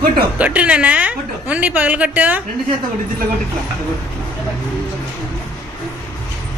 కొట్టు నాన్న. కొట్టు. ఉండి పగలు కొట్టు. రెండు చేత కొట్టి ఇట్లా కొట్టి ఇట్లా. ఇట్లా కొట్టు.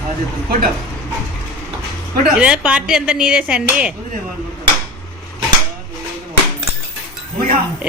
ఆ చేత కొట్టు. కొట్టు. ఇదే పార్టీ అంతా నీదే సండి. వదిలే వాళ్ళు కొట్టు.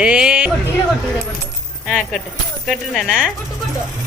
ఏ కొట్టు.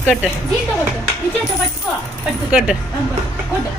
కొట్టు దీంతో కొట్టు. ఈ చేత్తో పట్టుకో. పట్టుకో. కొట్టు ఆ, కొట్టు, కొట్టు.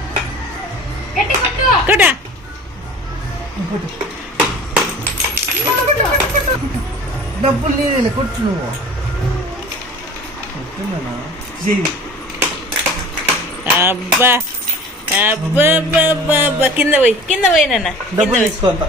గట్టి కొట్టు. కొట్టు కొట్టు. ఇంకా కొట్టు. డబ్బులు నేనే కొట్టు నువ్వు. అబ్బా అబ్బా. కింద పోయి కింద పోయి నాన్న డబ్బులు పోయి. తీసుకో అంత.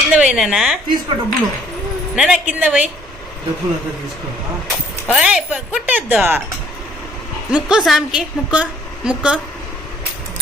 కింద పోయి నాన్న. తీసుకో డబ్బులు. నాన్న కింద పోయి. డబ్బులు అంతా తీసుకో కుట్టద్దు. ముక్కో సామ్కి ముక్కో ముక్కో.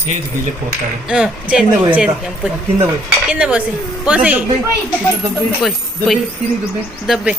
చేతి చేతి కింద పోయి. కింద పోయి. కింద పోసి. పోసి. పోయి పోయి. దొబ్బే.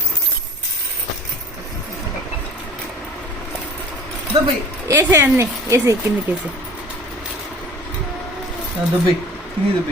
వేసే అన్నీ. వేసే కిందకి వేసే.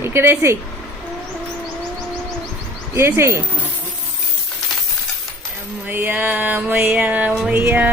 ఇక్కడ వేసేయి. వేసేయి. అమ్మయ్యా అమ్మయ్యా అమ్మయ్యా.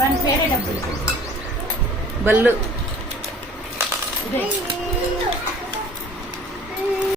వాని పేరే డబ్బులు. బల్లు. ఇదే.